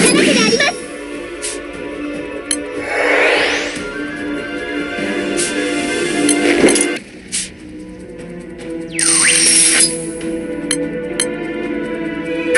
隙だらけであります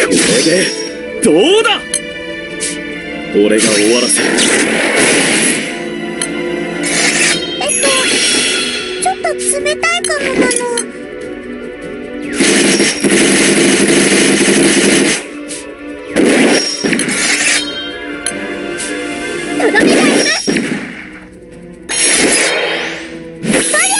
これでどうだ?俺が終わらせる。えっとちょっと冷たいかもなの。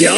よっ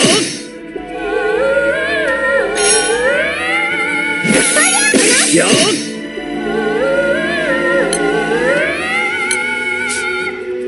よ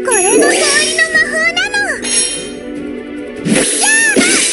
これの通りの魔法なの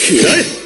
食らえ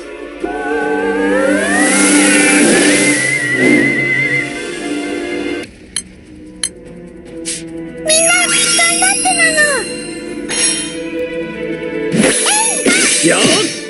よっ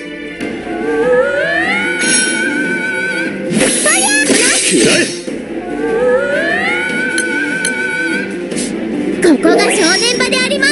ここが正念場であります。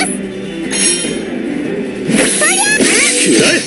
食らえ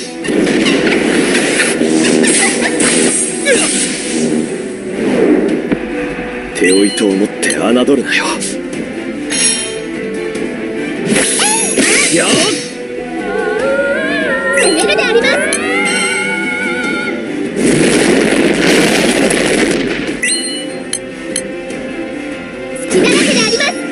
手負いと思って侮るなよ。よっ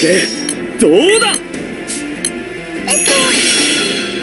け。どうだ？えっと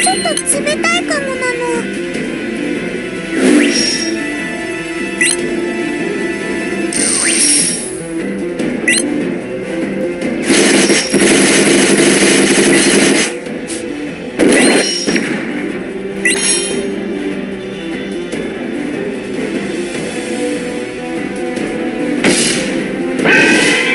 ちょっと冷たいかもなの。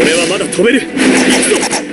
俺はまだ飛べる。行くぞ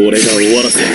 俺が終わらせる。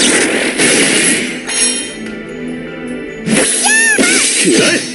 食らえ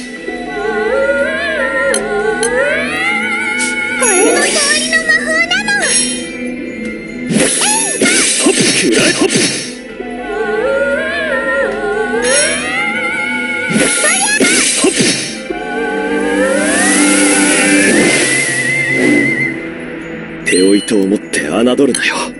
手負いと思って侮るなよ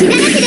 ¡Gracias!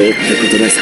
どうってことないさ